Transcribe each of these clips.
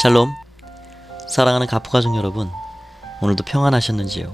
샬롬 사랑하는 가포가족 여러분 오늘도 평안하셨는지요?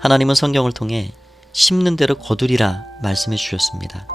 하나님은 성경을 통해 심는 대로 거두리라 말씀해 주셨습니다.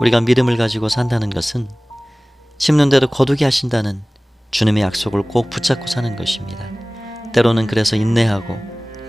우리가 믿음을 가지고 산다는 것은 심는 대로 거두게 하신다는 주님의 약속을 꼭 붙잡고 사는 것입니다. 때로는 그래서 인내하고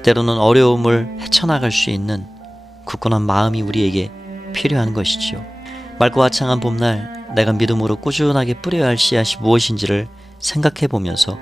때로는 어려움을 헤쳐나갈 수 있는 굳건한 마음이 우리에게 필요한 것이지요. 맑고 화창한 봄날 내가 믿음으로 꾸준하게 뿌려야 할 씨앗이 무엇인지를 생각해 보면서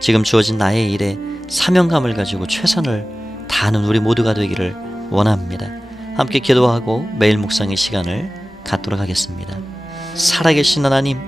지금 주어진 나의 일에 사명감을 가지고 최선을 다하는 우리 모두가 되기를 원합니다. 함께 기도하고 매일 묵상의 시간을 갖도록 하겠습니다. 살아계신 하나님,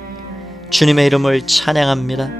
주님의 이름을 찬양합니다.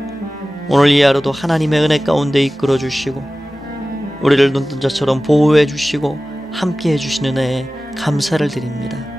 오늘 이 하루도 하나님의 은혜 가운데 이끌어 주시고 우리를 눈뜬 자처럼 보호해 주시고 함께 해 주시는 은혜에 감사를 드립니다.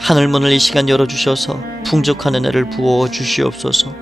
하늘문을 이 시간 열어주셔서 풍족한 은혜를 부어 주시옵소서.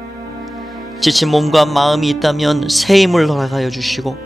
지친 몸과 마음이 있다면 새 힘을 허락하여 주시고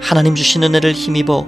하나님 주신 은혜를 힘입어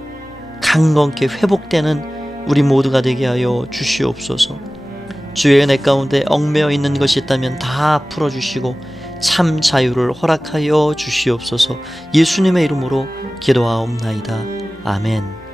강건케 회복되는 우리 모두가 되게 하여 주시옵소서. 주의 은혜 가운데 얽매여 있는 것이 있다면 다 풀어주시고 참 자유를 허락하여 주시옵소서. 예수님의 이름으로 기도하옵나이다. 아멘.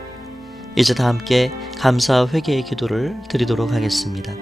이제 다 함께 감사 회개의 기도를 드리도록 하겠습니다.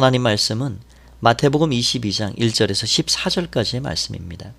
하나님 말씀은 마태복음 22장 1절에서 14절까지의 말씀입니다.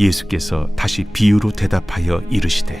예수께서 다시 비유로 대답하여 이르시되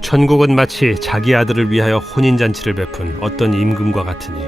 천국은 마치 자기 아들을 위하여 혼인 잔치를 베푼 어떤 임금과 같으니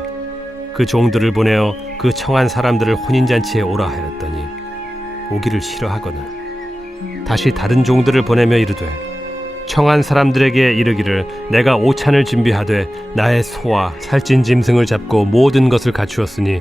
그 종들을 보내어 그 청한 사람들을 혼인 잔치에 오라 하였더니 오기를 싫어하거늘 다시 다른 종들을 보내며 이르되 청한 사람들에게 이르기를 내가 오찬을 준비하되 나의 소와 살찐 짐승을 잡고 모든 것을 갖추었으니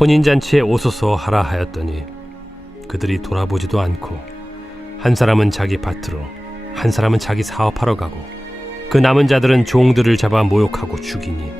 혼인 잔치에 오소서 하라 하였더니 그들이 돌아보지도 않고 한 사람은 자기 밭으로 한 사람은 자기 사업하러 가고 그 남은 자들은 종들을 잡아 모욕하고 죽이니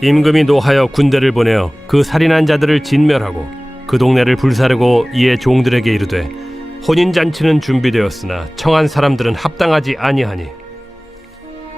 임금이 노하여 군대를 보내어 그 살인한 자들을 진멸하고 그 동네를 불사르고 이에 종들에게 이르되 혼인 잔치는 준비되었으나 청한 사람들은 합당하지 아니하니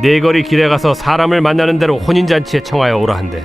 네거리 길에 가서 사람을 만나는 대로 혼인 잔치에 청하여 오라 한대.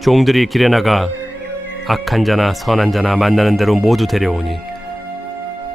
종들이 길에 나가 악한 자나 선한 자나 만나는 대로 모두 데려오니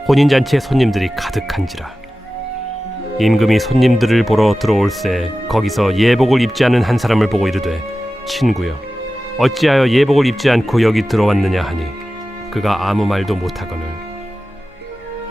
혼인 잔치에 손님들이 가득한지라. 임금이 손님들을 보러 들어올새 거기서 예복을 입지 않은 한 사람을 보고 이르되 친구여 어찌하여 예복을 입지 않고 여기 들어왔느냐 하니 그가 아무 말도 못하거늘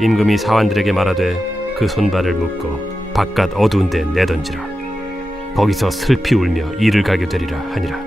임금이 사환들에게 말하되 그 손발을 묶고 바깥 어두운 데 내던지라 거기서 슬피 울며 이를 가게 되리라 하니라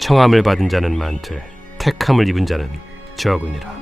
청함을 받은 자는 많되 택함을 입은 자는 적으니라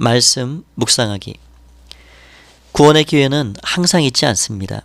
말씀 묵상하기. 구원의 기회는 항상 있지 않습니다.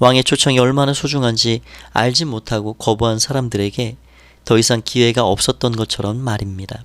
왕의 초청이 얼마나 소중한지 알지 못하고 거부한 사람들에게 더 이상 기회가 없었던 것처럼 말입니다.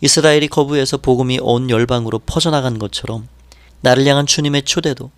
이스라엘이 거부해서 복음이 온 열방으로 퍼져나간 것처럼 나를 향한 주님의 초대도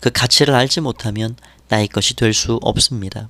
그 가치를 알지 못하면 나의 것이 될 수 없습니다.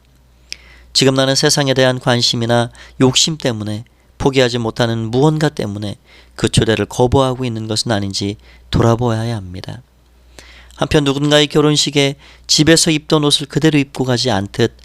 지금 나는 세상에 대한 관심이나 욕심 때문에 포기하지 못하는 무언가 때문에 그 초대를 거부하고 있는 것은 아닌지 돌아보아야 합니다. 한편 누군가의 결혼식에 집에서 입던 옷을 그대로 입고 가지 않듯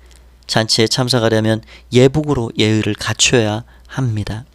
잔치에 참석하려면 예복으로 예의를 갖춰야 합니다.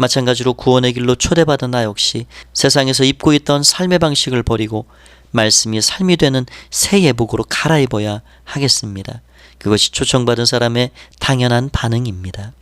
마찬가지로 구원의 길로 초대받은 나 역시 세상에서 입고 있던 삶의 방식을 버리고 말씀이 삶이 되는 새 예복으로 갈아입어야 하겠습니다. 그것이 초청받은 사람의 당연한 반응입니다.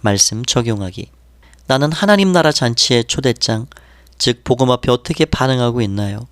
말씀 적용하기. 나는 하나님 나라 잔치의 초대장 즉 복음 앞에 어떻게 반응하고 있나요?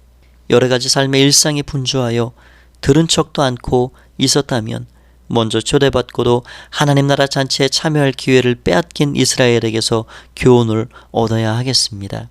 여러 가지 삶의 일상에 분주하여 들은 척도 않고 있었다면 먼저 초대받고도 하나님 나라 잔치에 참여할 기회를 빼앗긴 이스라엘에게서 교훈을 얻어야 하겠습니다.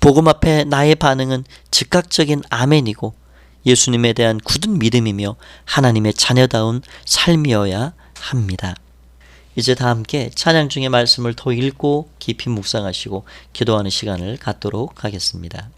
복음 앞에 나의 반응은 즉각적인 아멘이고 예수님에 대한 굳은 믿음이며 하나님의 자녀다운 삶이어야 합니다. 이제 다 함께 찬양 중의 말씀을 더 읽고 깊이 묵상하시고 기도하는 시간을 갖도록 하겠습니다.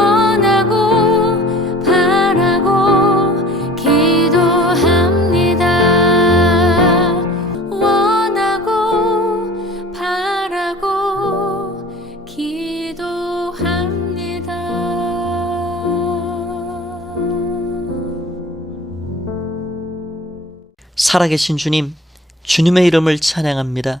살아계신 주님, 주님의 이름을 찬양합니다.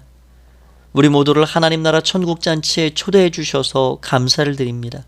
우리 모두를 하나님 나라 천국 잔치에 초대해 주셔서 감사를 드립니다.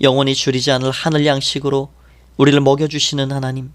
영원히 줄이지 않을 하늘 양식으로 우리를 먹여 주시는 하나님,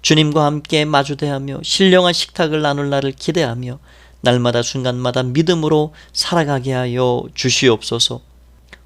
주님과 함께 마주대하며 신령한 식탁을 나눌 날을 기대하며 날마다 순간마다 믿음으로 살아가게 하여 주시옵소서.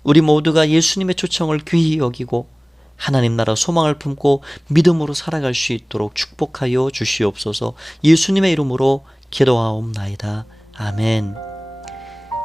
우리 모두가 예수님의 초청을 귀히 여기고 하나님 나라 소망을 품고 믿음으로 살아갈 수 있도록 축복하여 주시옵소서. 예수님의 이름으로 기도하옵나이다. 아멘.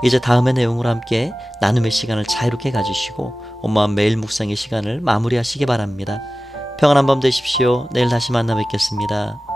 이제 다음의 내용으로 함께 나눔의 시간을 자유롭게 가지시고 엄마와 매일 묵상의 시간을 마무리하시기 바랍니다. 평안한 밤 되십시오. 내일 다시 만나 뵙겠습니다.